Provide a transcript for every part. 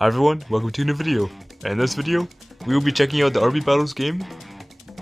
Hi everyone, welcome to a new video. And in this video, we will be checking out the RB Battles game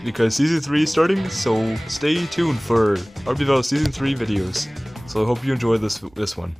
because Season 3 is starting, so stay tuned for RB Battles Season 3 videos. So I hope you enjoy this this one.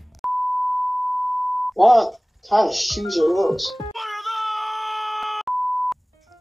What kind of shoes are those?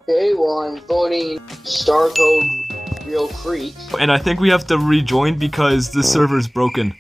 Okay, well I'm voting Star Code Real Creek. And I think we have to rejoin because the server's broken.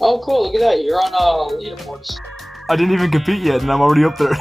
Oh cool, look at that, you're on uh, leaderboards. I didn't even compete yet and I'm already up there.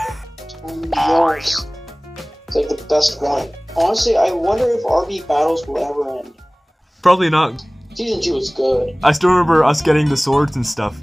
It's like the best one. Honestly, I wonder if RB Battles will ever end. Probably not. Season 2 was good. I still remember us getting the swords and stuff.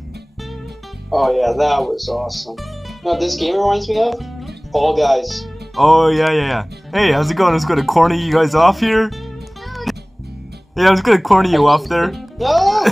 Oh yeah, that was awesome. Now this game reminds me of Fall Guys. Oh yeah, yeah, yeah. Hey, how's it going? I was gonna corny you guys off here. Yeah, I was gonna corny you off there. No!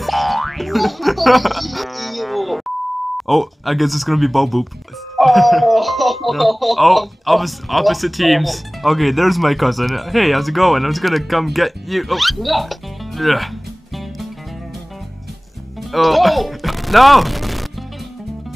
Oh, I guess it's gonna be Bo Boop. Oh! Oh, opposite, opposite teams. Okay, there's my cousin. Hey, how's it going? I'm just gonna come get you. Oh, Yeah. oh. no!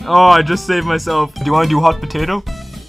Oh, I just saved myself. Do you want to do hot potato?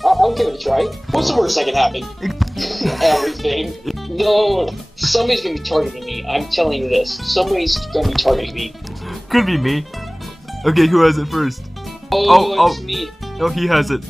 I'll give it a try. What's the worst that can happen? Everything. No, somebody's gonna be targeting me. I'm telling you this. Somebody's gonna be targeting me. Could be me. Okay, who has it first? Oh, Oh, it's oh. me. Oh, he has it.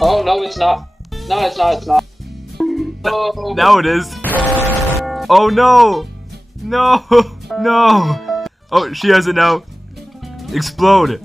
Oh no, it's not. No, it's not. It's not. Oh, Now it is. Oh no! No! No! Oh, she has it now. Explode!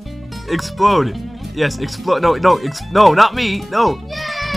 Explode! Yes, explode! No, no, ex no, not me! No!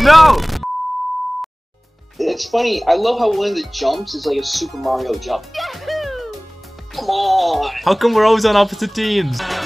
No! It's funny. I love how one of the jumps is like a Super Mario jump. Come on. How come we're always on opposite teams? That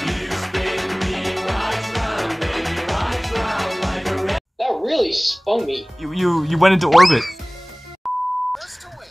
really spun me. You you you went into orbit.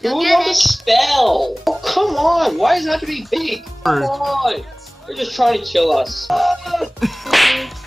Who wrote the spell? Oh, come on. Why does it have to be big? Come on. They're just trying to kill us.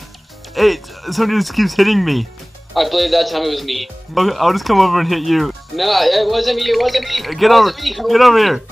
Hey, somebody just keeps hitting me. I believe that time it was me. Okay, I'll just come over and hit you. No, it wasn't me. It wasn't me. Get it wasn't me. get over here.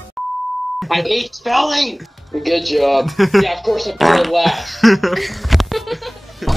I hate spelling. Good job. yeah, of course I'm gonna last.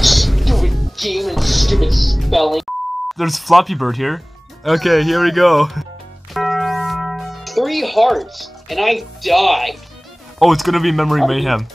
stupid game and stupid spelling. There's Floppy Bird here. Okay, here we go. Three hearts, and I die. Oh, it's gonna be Memory Mayhem.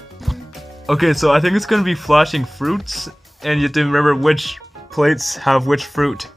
Okay, so I think it's gonna be flashing fruits, and you have to remember which plates have which fruit.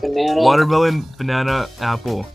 Banana. Watermelon, banana, apple.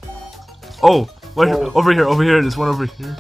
Oh, what, Oh. over here, over here, there's one over here.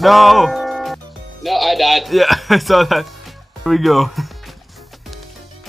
No! No, I died. Yeah, I saw that. Here we go.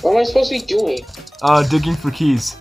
What am I supposed to be doing? Uh, digging for keys.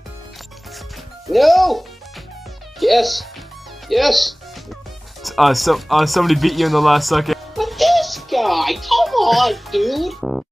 No. Yes. Yes. Uh, so, uh, somebody beat you in the last second. But this guy, come on, dude.